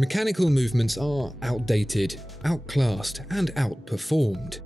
Mechanical movements are outdated, outclassed, and outperformed.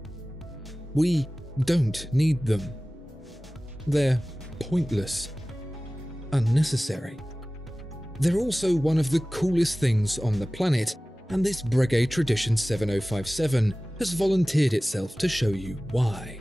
We don't need them. They're pointless, unnecessary. They're also one of the coolest things on the planet, and this Breguet Tradition 7057 has volunteered itself to show you why.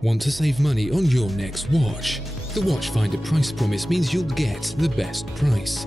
Want to save money on your next watch? The Watchfinder price promise means you'll get the best price.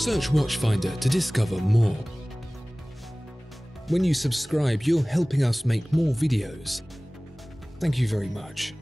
Search Watchfinder to discover more. When you subscribe, you're helping us make more videos. Thank you very much.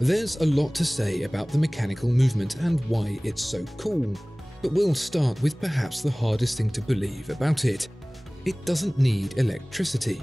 There's a lot to say about the mechanical movement and why it's so cool, but we'll start with perhaps the hardest thing to believe about it. It doesn't need electricity.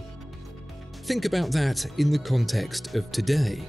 Think about that in the context of today.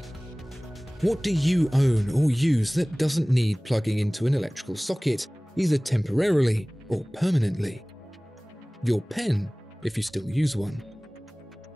What do you own or use that doesn't need plugging into an electrical socket, either temporarily or permanently? Your pen, if you still use one.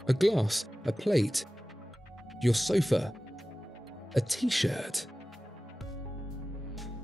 A glass, a plate. Your sofa. A t-shirt.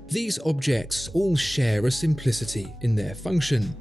These objects all share a simplicity in their function.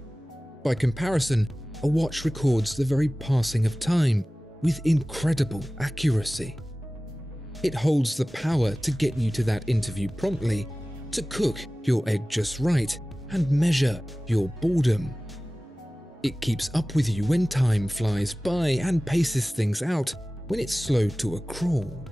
By comparison, a watch records the very passing of time with incredible accuracy. It holds the power to get you to that interview promptly, to cook your egg just right, and measure your boredom. It keeps up with you when time flies by and paces things out when it's slowed to a crawl.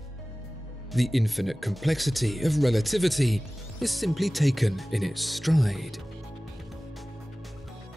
The infinite complexity of relativity is simply taken in its stride.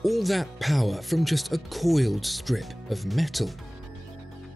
All that power from just a coiled strip of metal.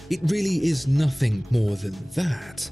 It really is nothing more than that.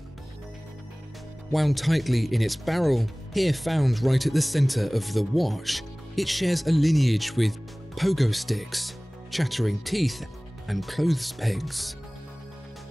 Wound tightly in its barrel, here found right at the centre of the watch, it shares a lineage with pogo sticks, chattering teeth, and clothes pegs.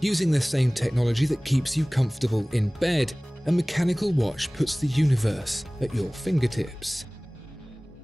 Using the same technology that keeps you comfortable in bed, a mechanical watch puts the universe at your fingertips.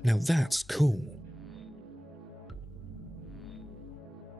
Now that's cool.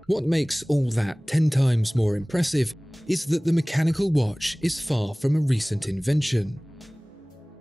What makes all that 10 times more impressive is that the mechanical watch is far from a recent invention.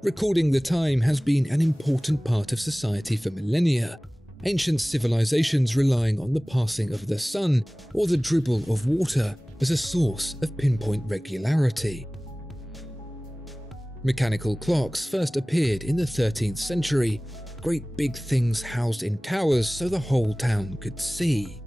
Recording the time has been an important part of society for millennia, ancient civilizations relying on the passing of the sun or the dribble of water as a source of pinpoint regularity. Mechanical clocks first appeared in the 13th century, great big things housed in towers so the whole town could see.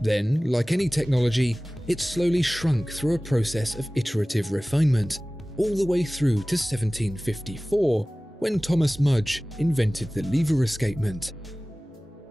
Then, like any technology, it slowly shrunk through a process of iterative refinement, all the way through to 1754, when Thomas Mudge invented the lever escapement.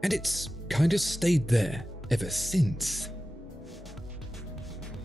And it's kind of stayed there ever since.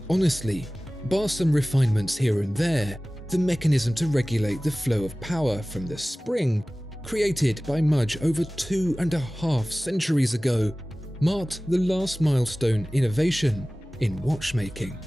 Honestly, bar some refinements here and there, the mechanism to regulate the flow of power from the spring, created by Mudge over two and a half centuries ago, marked the last milestone innovation in watchmaking.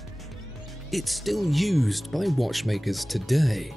It's still used by watchmakers today.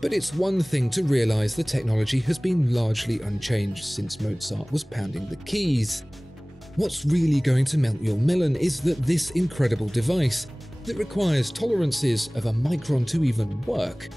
But it's one thing to realise the technology has been largely unchanged since Mozart was pounding the keys. What's really going to melt your melon is that this incredible device, that requires tolerances of a micron to even work,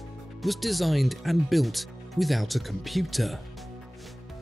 was designed and built without a computer.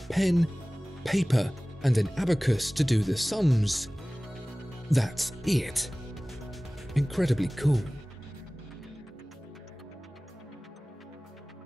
Pen, paper, and an abacus to do the sums. That's it. Incredibly cool.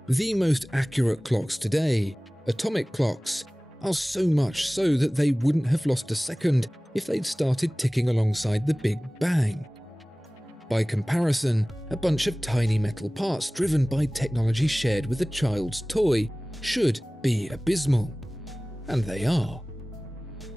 The most accurate clocks today, atomic clocks, are so much so that they wouldn't have lost a second if they'd started ticking alongside the Big Bang. By comparison, a bunch of tiny metal parts driven by technology shared with a child's toy should be abysmal. And they are.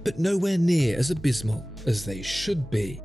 But nowhere near as abysmal as they should be.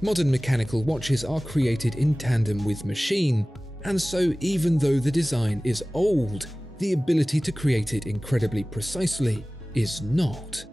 Modern mechanical watches are created in tandem with machine, and so even though the design is old, the ability to create it incredibly precisely is not.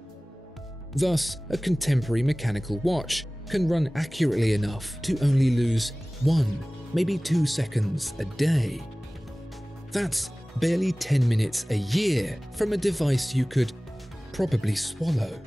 Thus, a contemporary mechanical watch can run accurately enough to only lose one, maybe two seconds a day. That's barely 10 minutes a year from a device you could probably swallow.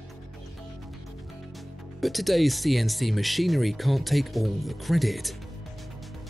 But today's CNC machinery can't take all the credit.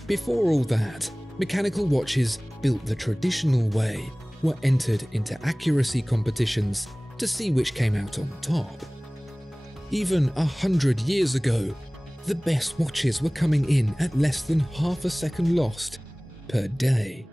Before all that, mechanical watches built the traditional way were entered into accuracy competitions to see which came out on top. Even a hundred years ago, the best watches were coming in at less than half a second lost per day.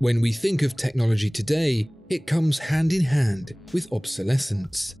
When we think of technology today, it comes hand in hand with obsolescence.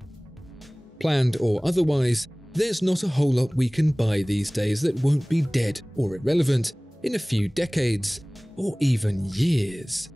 Planned or otherwise, there's not a whole lot we can buy these days that won't be dead or irrelevant in a few decades or even years.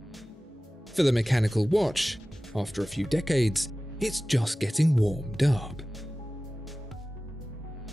For the mechanical watch, after a few decades, it's just getting warmed up.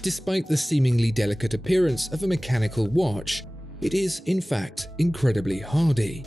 Despite the seemingly delicate appearance of a mechanical watch, it is in fact incredibly hardy.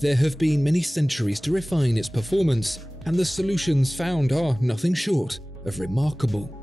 There have been many centuries to refine its performance, and the solutions found are nothing short of remarkable.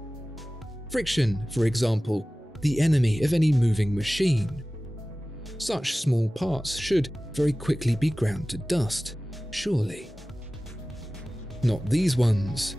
Friction, for example, the enemy of any moving machine. Such small parts should very quickly be ground to dust, surely. Not these ones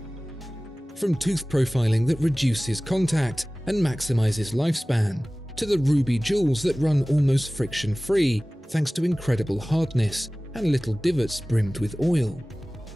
from tooth profiling that reduces contact and maximizes lifespan, to the ruby jewels that run almost friction free thanks to incredible hardness and little divots brimmed with oil,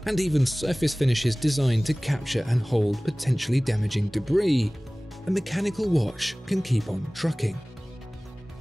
and even surface finishes designed to capture and hold potentially damaging debris, a mechanical watch can keep on trucking.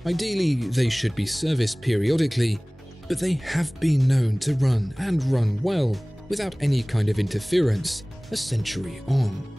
Ideally, they should be serviced periodically, but they have been known to run and run well without any kind of interference a century on.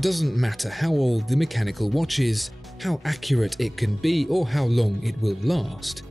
Doesn't matter how old the mechanical watch is, how accurate it can be, or how long it will last.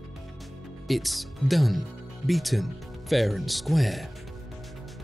It's done, beaten, fair and square.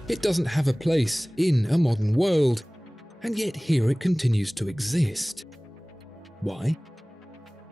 It doesn't have a place in a modern world, and yet here it continues to exist. Why?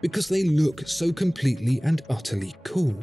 Because they look so completely and utterly cool.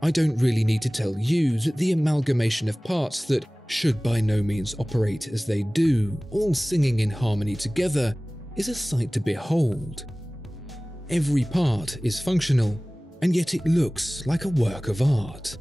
I don't really need to tell you that the amalgamation of parts that should by no means operate as they do, all singing in harmony together, is a sight to behold. Every part is functional, and yet it looks like a work of art.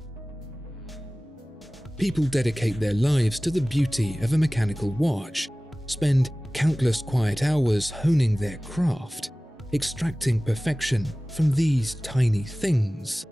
People dedicate their lives to the beauty of a mechanical watch, spend countless quiet hours honing their craft, extracting perfection from these tiny things.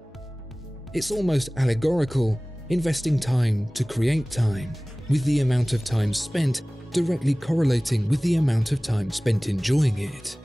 It's almost allegorical, investing time to create time, with the amount of time spent directly correlating with the amount of time spent enjoying it.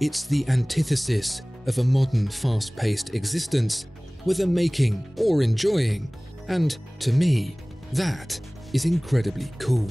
It's the antithesis of a modern fast paced existence, whether making or enjoying, and to me, that is incredibly cool.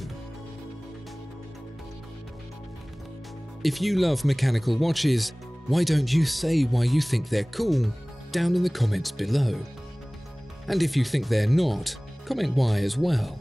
If you love mechanical watches, why don't you say why you think they're cool down in the comments below. And if you think they're not, comment why as well.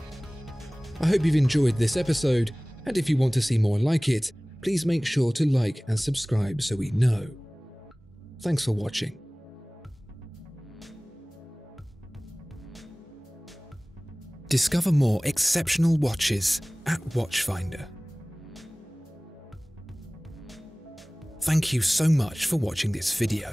I hope you've enjoyed this episode, and if you want to see more like it, please make sure to like and subscribe so we know. Thanks for watching. Discover more exceptional watches at Watchfinder. Thank you so much for watching this video.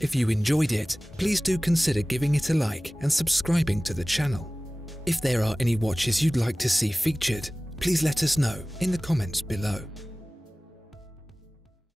If you enjoyed it, please do consider giving it a like and subscribing to the channel. If there are any watches you'd like to see featured, please let us know in the comments below.